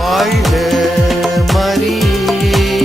வாழ்க மரியே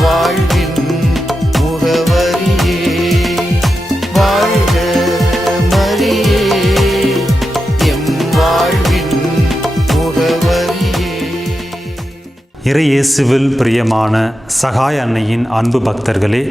வாழ்வின் முகவரியே. வாழ்க மரியே எம் வாழ்வின் முகவரியே. பிரியமான சகாய அன்னையின் அன்பு பக்தர்களே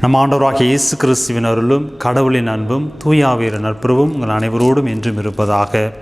நம் ஆண்டவராக இயேசு கிறிஸ்துவின் அருளும் கடவுளின் அன்பும் தூயாவீர நட்புறவும் உங்கள் அனைவரோடும் என்றும் இருப்பதாக.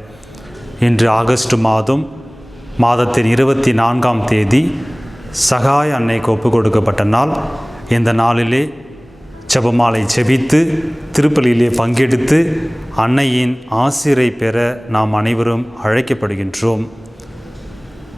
இன்று ஆகஸ்ட் மாதம் மாதத்தின் இருபத்தி நான்காம் தேதி சகாய அன்னைக்கு ஒப்பு கொடுக்கப்பட்ட நாள். இந்த நாளிலே செபமாலை செபித்து திருப்பலியிலே பங்கெடுத்து அன்னையின் ஆசிரை பெற நாம் அனைவரும் அழைக்கப்படுகின்றோம்.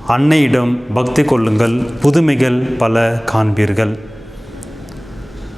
அன்னையிடம் பக்தி கொள்ளுங்கள் புதுமைகள் பல காண்பீர்கள்.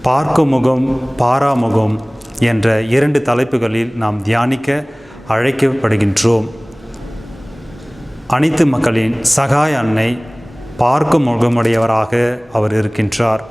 பார்க்கும் முகம் பாராமுகம் என்ற இரண்டு தலைப்புகளில் நாம் தியானிக்க அழைக்கப்படுகின்றோம். அனைத்து மக்களின் சகாய அன்னை பார்க்கும் முகமுடையவராக அவர் இருக்கின்றார்.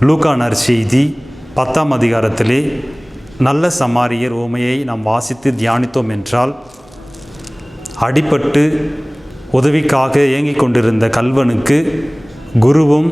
லூக்கா நற்செய்தி பத்தாம் அதிகாரத்திலே நல்ல சமாரியர் ஓமையை நாம் வாசித்து தியானித்தோம் என்றால் அடிபட்டு உதவிக்காக ஏங்கிக் கொண்டிருந்த கல்வனுக்கு குருவும்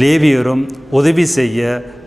லேவியரும் உதவி செய்ய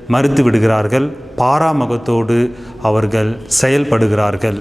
மறுத்து விடுகிறார்கள். பாராமுகத்தோடு அவர்கள் செயல்படுகிறார்கள்.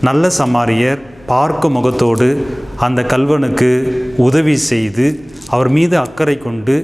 நல்ல சமாரியர் பார்க்கும் முகத்தோடு அந்த கல்வனுக்கு உதவி செய்து அவர் மீது அக்கறை கொண்டு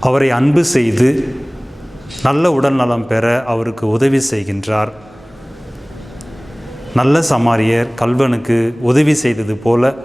அவரை அன்பு செய்து நல்ல உடல்நலம் பெற அவருக்கு உதவி செய்கின்றார். நல்ல சமாரியர் கல்வனுக்கு உதவி செய்தது போல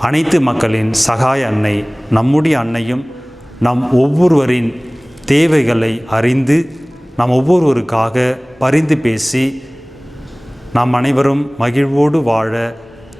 அனைத்து மக்களின் சகாய அன்னை நம்முடைய அன்னையும் நம் ஒவ்வொருவரின் தேவைகளை அறிந்து நம் ஒவ்வொருவருக்காக பரிந்து பேசி நாம் அனைவரும் மகிழ்வோடு வாழ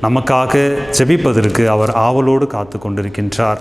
நமக்காக ஜெபிப்பதற்கு அவர் ஆவலோடு காத்து கொண்டிருக்கின்றார்.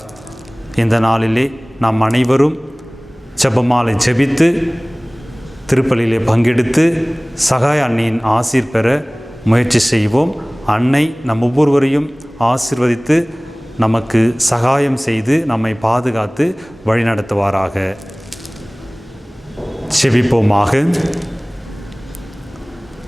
இந்த நாளிலே நாம் அனைவரும் ஜெபமாலை ஜெபித்து திருப்பலியிலே பங்கெடுத்து சகாய அன்னையின் ஆசீர் பெற முயற்சி செய்வோம். அன்னை நம் ஒவ்வொருவரையும் ஆசிர்வதித்து நமக்கு சகாயம் செய்து நம்மை பாதுகாத்து வழிநடத்துவாராக. செவிப்போமாக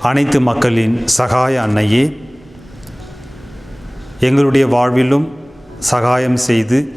அனைத்து மக்களின் சகாய அன்னையே எங்களுடைய வாழ்விலும் சகாயம் செய்து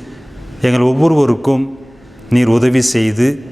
எங்கள் ஒவ்வொருவருக்கும் நீர் உதவி செய்து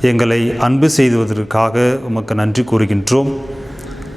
எங்களை அன்பு செய்துவதற்காக உமக்கு நன்றி கூறுகின்றோம்.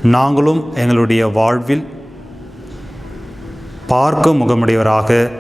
நாங்களும் எங்களுடைய வாழ்வில் பார்க்க முகமுடையவராக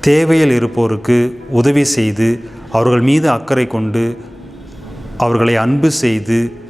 தேவையில் இருப்போருக்கு உதவி செய்து அவர்கள் மீது அக்கறை கொண்டு அவர்களை அன்பு செய்து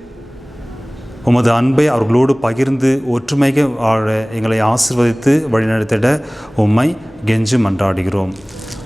உமது அன்பை அவர்களோடு பகிர்ந்து ஒற்றுமைக வாழ எங்களை ஆசிர்வதித்து வழிநடத்திட உம்மை கெஞ்சு மன்றாடுகிறோம்.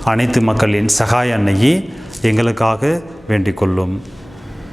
அனைத்து மக்களின் சகாய அன்னையே எங்களுக்காக வேண்டிக் கொள்ளும்.